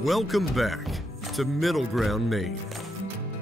Welcome back to Middle Ground Made.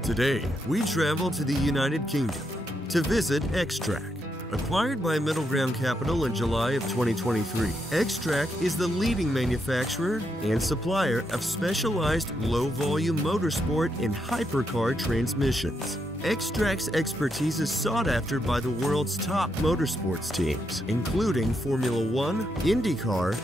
Today, we travel to the United Kingdom to visit Xtrac. Acquired by Middle Ground Capital in July of 2023, Xtrac is the leading manufacturer and supplier of specialized low-volume motorsport and hypercar transmissions. Xtrac's expertise is sought after by the world's top motorsports teams, including Formula One, IndyCar,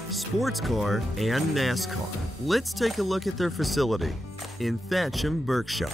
sports car, and NASCAR. Let's take a look at their facility in Thatcham, Berkshire.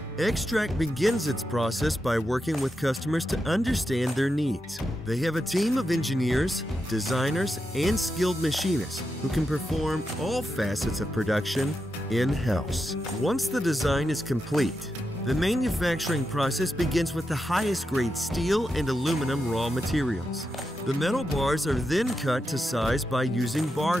Xtrac begins its process by working with customers to understand their needs. They have a team of engineers, designers, and skilled machinists who can perform all facets of production in-house. Once the design is complete, the manufacturing process begins with the highest grade steel and aluminum raw materials. The metal bars are then cut to size by using bar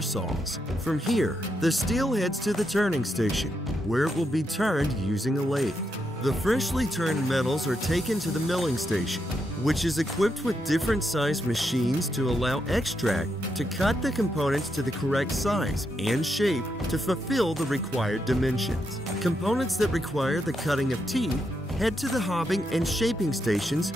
saws. From here, the steel heads to the turning station, where it will be turned using a lathe. The freshly turned metals are taken to the milling station, which is equipped with different size machines to allow Xtrac to cut the components to the correct size and shape to fulfill the required dimensions. Components that require the cutting of teeth head to the hobbing and shaping stations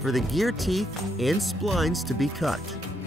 for the gear teeth and splines to be cut.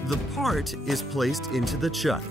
The part is placed into the chuck,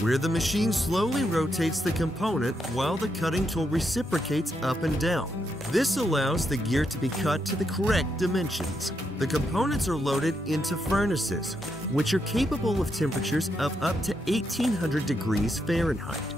where the machine slowly rotates the component while the cutting tool reciprocates up and down. This allows the gear to be cut to the correct dimensions. The components are loaded into furnaces, which are capable of temperatures of up to 1800 degrees Fahrenheit.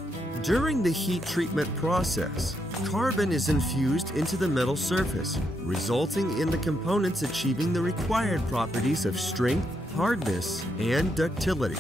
During the heat treatment process, carbon is infused into the metal surface, resulting in the components achieving the required properties of strength, hardness, and ductility.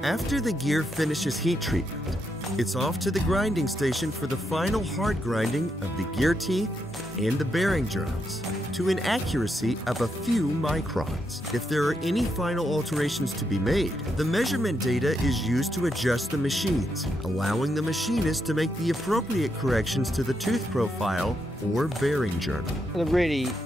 After the gear finishes heat treatment, it's off to the grinding station for the final hard grinding of the gear teeth and the bearing journals to an accuracy of a few microns. If there are any final alterations to be made, the measurement data is used to adjust the machines, allowing the machinist to make the appropriate corrections to the tooth profile or bearing journal. The really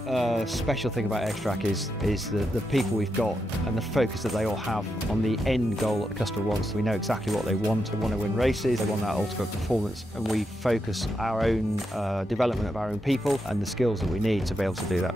uh, special thing about Xtrac is, is the, the people we've got and the focus that they all have on the end goal that the customer wants. We know exactly what they want. They want to win races, they want that ultimate performance, and we focus our own uh, development of our own people and the skills that we need to be able to do that.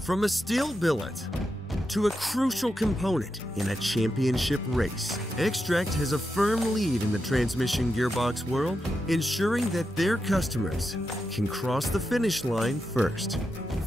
From a steel billet to a crucial component in a championship race. Xtrac has a firm lead in the transmission gearbox world, ensuring that their customers can cross the finish line first.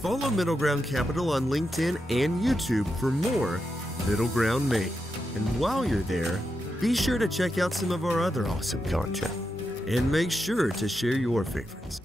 Follow Middle Ground Capital on LinkedIn and YouTube for more Middle Ground Made. And while you're there, be sure to check out some of our other awesome content. And make sure to share your favorites.